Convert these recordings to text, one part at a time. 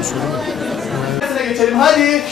olduğunu geçelim hadi.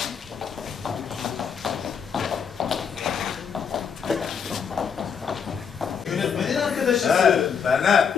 Yönetmenin arkadaşısın. He, bana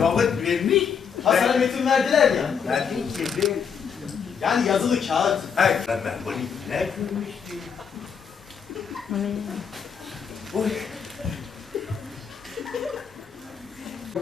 kağıt vermiş. Ha ben... sana metin verdiler ya. Verdim ki Yani yazılı kağıt. He, ben, ben bunu ne görmüştüm. Oy.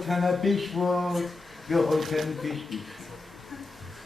Tana piş var. Yok, o senin piş değil.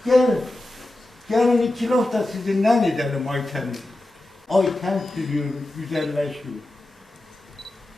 Gelin. Gelin iki nokta sizinden edelim Ayten'i. Ayten sürüyoruz, güzelleşiyor.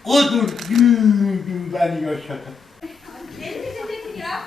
Odur gün gün beni yaşatan. Beni mi dinledin ya?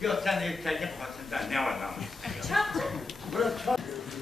Yok sen erkeğin basında ne var lan? Çapkın.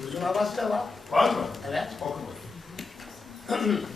Uzun havası da var. Var mı? Evet. Oku.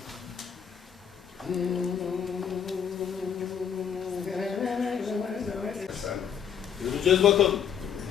Göreceğiz bakalım.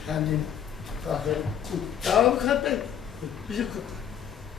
Efendim, kahve. Ya avukat bey, bizi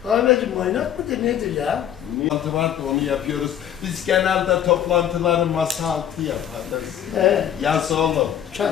kahveci manyak mıdır nedir ya? Toplantı var da onu yapıyoruz. Biz genelde toplantıları masa altı yaparız. He, Yaz oğlum. çay.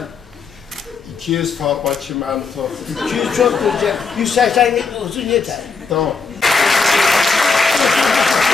200 torba çimento. 200 çok duracak, 180 olsun yeter. Tamam.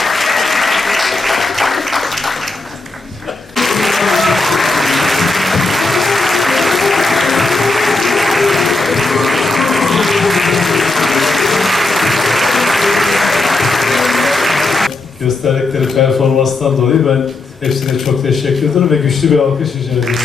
gösterdikleri performanstan dolayı ben hepsine çok teşekkür ederim ve güçlü bir alkış rica ediyorum.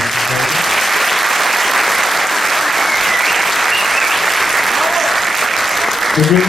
Bugün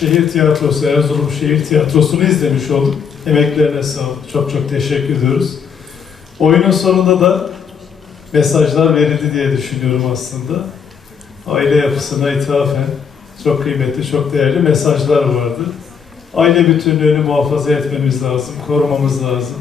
şehir tiyatrosu, Erzurum Şehir Tiyatrosu'nu izlemiş olduk. Emeklerine sağlık. Çok çok teşekkür ediyoruz. Oyunun sonunda da mesajlar verildi diye düşünüyorum aslında. Aile yapısına ithafen çok kıymetli, çok değerli mesajlar vardı. Aile bütünlüğünü muhafaza etmemiz lazım, korumamız lazım.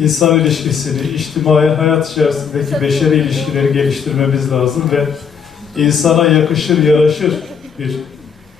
İnsan ilişkisini, içtimai hayat içerisindeki beşeri ilişkileri geliştirmemiz lazım ve insana yakışır, yaraşır bir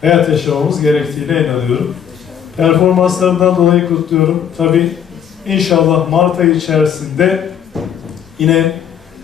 hayat yaşamamız gerektiğine inanıyorum. Performanslarından dolayı kutluyorum. Tabii inşallah Mart ayı içerisinde yine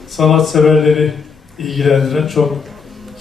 sanatseverleri ilgilendiren çok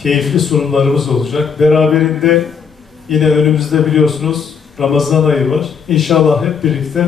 keyifli sunumlarımız olacak. Beraberinde yine önümüzde biliyorsunuz Ramazan ayı var. İnşallah hep birlikte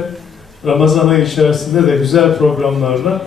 Ramazan ayı içerisinde de güzel programlarla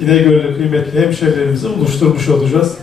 İnegöl'lü kıymetli hemşehrilerimizi buluşturmuş olacağız.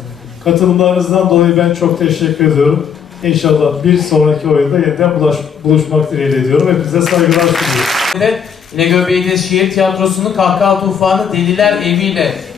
Katılımlarınızdan dolayı ben çok teşekkür ediyorum. İnşallah bir sonraki oyunda yeniden bulaş, buluşmak dileğiyle ediyorum. Hepinize saygılar sunuyorum. İnegöl Belediyesi Şehir Tiyatrosu'nun Kahkaha Tufanı Deliler Evi ile